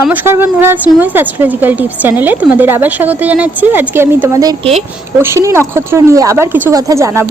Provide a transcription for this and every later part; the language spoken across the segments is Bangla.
নমস্কার বন্ধুরা শ্রীময়ী অ্যাস্ট্রোলজিক্যাল টিপস চ্যানেলে তোমাদের আবার স্বাগত জানাচ্ছি। আজকে আমি তোমাদেরকে অশ্বিনী নক্ষত্র নিয়ে আবার কিছু কথা জানাব।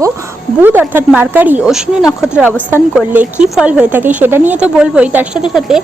বুধ অর্থাৎ মার্কারি অশ্বিনী নক্ষত্রে অবস্থান করলে কি ফল হয়ে থাকে সেটা নিয়ে তো বলবোই। তার সাথে সাথে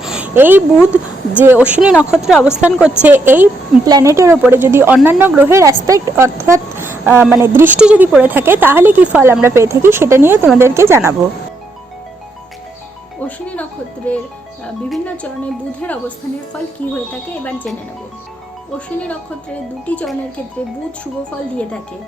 এই বুধ যে অশ্বিনী নক্ষত্রে অবস্থান করছে, এই প্ল্যানেটের ওপরে যদি অন্যান্য গ্রহের অ্যাসপেক্ট অর্থাৎ মানে দৃষ্টি যদি পড়ে থাকে, তাহলে কি ফল আমরা পেয়ে থাকি সেটা নিয়ে তোমাদেরকে জানাব। অশ্বিনী নক্ষত্রের বিভিন্ন চরণে বুধের অবস্থানের ফল কি হয়ে থাকে এবার জেনে নেব। অশ্বিনী নক্ষত্রে দুটি চরণের ক্ষেত্রে বুধ শুভ ফল দিয়ে থাকে।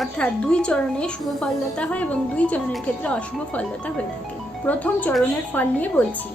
অর্থাৎ দুই চরণে শুভ ফলদাতা হয় এবং দুই চরণের ক্ষেত্রে অশুভ ফলদাতা হয়ে থাকে। প্রথম চরণের ফল নিয়ে বলছি।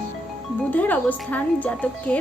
বুধের অবস্থান জাতককে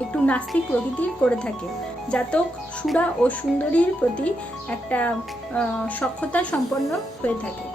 একটু নাস্তিক প্রকৃতির করে থাকে। জাতক সুরা ও সুন্দরীর প্রতি একটা সক্ষতা সম্পন্ন হয়ে থাকে।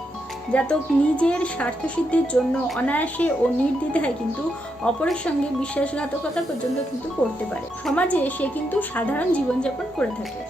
জাতক নিজের স্বার্থসিদ্ধির জন্য অনায়াসে ও নির্দ্বিধায় কিন্তু অপরের সঙ্গে বিশ্বাসঘাতকতা পর্যন্ত কিন্তু করতে পারে। সমাজে সে কিন্তু সাধারণ জীবনযাপন করে থাকে।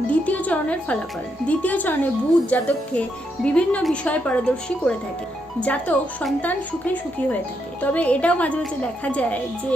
দ্বিতীয় চরণের ফলাফল। দ্বিতীয় চরণে বুধ জাতককে বিভিন্ন বিষয়ে পারদর্শী করে থাকে। জাতক সন্তান সুখে সুখী হয়ে থাকে। তবে এটাও মাঝে মাঝে দেখা যায় যে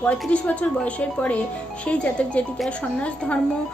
পঁয়ত্রিশ বছর বয়সের পরে সেই জাতক জাতিকা সন্ন্যাস ধর্ম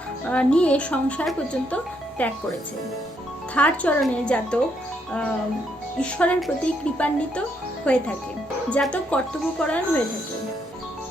নিয়ে সংসার পর্যন্ত ত্যাগ করেছে। থার্ড চরণে জাতক ঈশ্বরের প্রতি কৃপান্বিত হয়ে থাকে, জাতক কর্তব্যপরায়ণ হয়ে থাকে।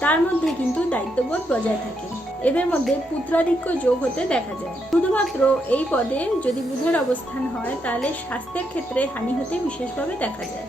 তার মধ্যে কিন্তু দায়িত্ববোধ বজায় থাকে। এদের মধ্যে পুত্রাধিক্য যোগ হতে দেখা যায়। শুধুমাত্র এই পদে যদি বুধের অবস্থান হয়, তাহলে স্বাস্থ্যের ক্ষেত্রে হানি হতে বিশেষভাবে দেখা যায়।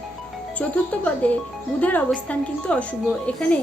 চতুর্থ পদে বুধের অবস্থান কিন্তু অশুভ। এখানে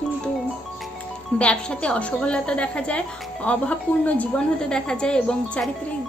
কিন্তু ব্যবসাতে অসফলতা দেখা যায়, অভাবপূর্ণ জীবন হতে দেখা যায় এবং চারিত্রিক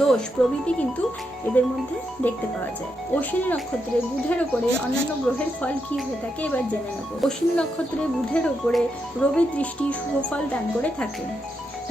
দোষ প্রভৃতি কিন্তু এদের মধ্যে দেখতে পাওয়া যায়। অশ্বিনী নক্ষত্রে বুধের ওপরে অন্যান্য গ্রহের ফল কি হয়ে থাকে এবার জেনে নেব। অশ্বিনী নক্ষত্রে বুধের ওপরে রবি দৃষ্টি, শুভ ফল দান করে থাকে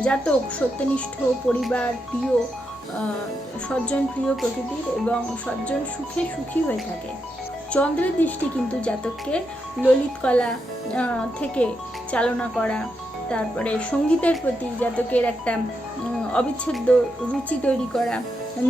জাতক, সত্যনিষ্ঠ, পরিবার, প্রিয় সজ্জন প্রিয় প্রকৃতির এবং সজ্জন সুখে সুখী হয়ে থাকে। চন্দ্রের দৃষ্টি কিন্তু জাতককে ললিত কলা থেকে চালনা করা, তারপরে সঙ্গীতের প্রতি জাতকের একটা অবিচ্ছেদ্য রুচি তৈরি করা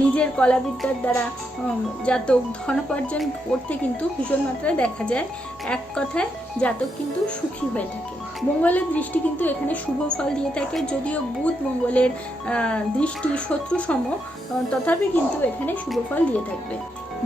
নিজের কলাবিদ্যার দ্বারা জাতক ধনোপার্জন করতে কিন্তু ভীষণ মাত্রায় দেখা যায়। এক কথায়, জাতক কিন্তু সুখী হয়ে থাকে। মঙ্গলের দৃষ্টি কিন্তু এখানে শুভ ফল দিয়ে থাকে, যদিও বুধ মঙ্গলের দৃষ্টি শত্রু সম তথাপি কিন্তু এখানে শুভ ফল দিয়ে থাকবে।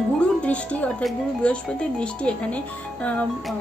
গুরুর দৃষ্টি, অর্থাৎ গুরু বৃহস্পতির দৃষ্টি এখানে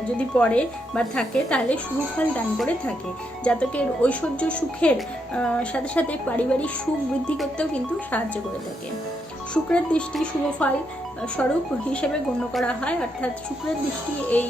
যদি পড়ে বা থাকে, তাহলে শুভফল দান করে থাকে। জাতকের ঐশ্বর্য সুখের সাথে সাথে পারিবারিক সুখ বৃদ্ধি করতেও কিন্তু সাহায্য করে থাকে। শুক্রের দৃষ্টি শুভ ফল স্বরূপ হিসেবে গণ্য করা হয়। অর্থাৎ শুক্রের দৃষ্টি এই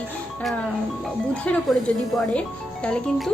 বুধের ওপরে যদি পড়ে, তাহলে কিন্তু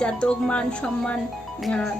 জাতক, মান, সম্মান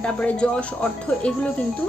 তারপরে যশ, অর্থ এগুলো কিন্তু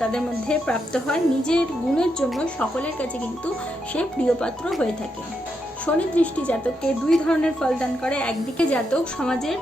তাদের মধ্যে প্রাপ্ত হয়। নিজের গুণের জন্য সকলের কাছে কিন্তু সে প্রিয়পাত্র হয়ে থাকে। শনি দৃষ্টি জাতককে দুই ধরনের ফল দান করে। একদিকে জাতক সমাজের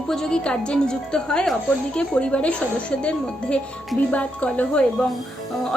উপযোগী কার্যে নিযুক্ত হয়। অপরদিকে পরিবারের সদস্যদের মধ্যে বিবাদ, কলহ এবং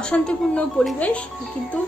অশান্তিপূর্ণ পরিবেশ কিন্তু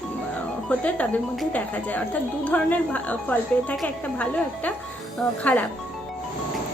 হতে তাদের মধ্যে দেখা যায়। অর্থাৎ দু ধরনের ফল পেয়ে থাকে। একটা ভালো, একটা খারাপ।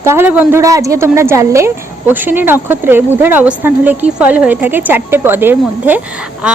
তাহলে বন্ধুরা, আজকে তোমরা জানলে অশ্বিনী নক্ষত্রে বুধের অবস্থান হলে কি ফল হয়ে থাকে চারটে পদের মধ্যে।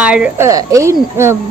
আর এই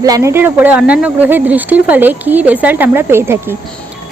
প্ল্যানেটের ওপরে অন্যান্য গ্রহের দৃষ্টির ফলে কি রেজাল্ট আমরা পেয়ে থাকি।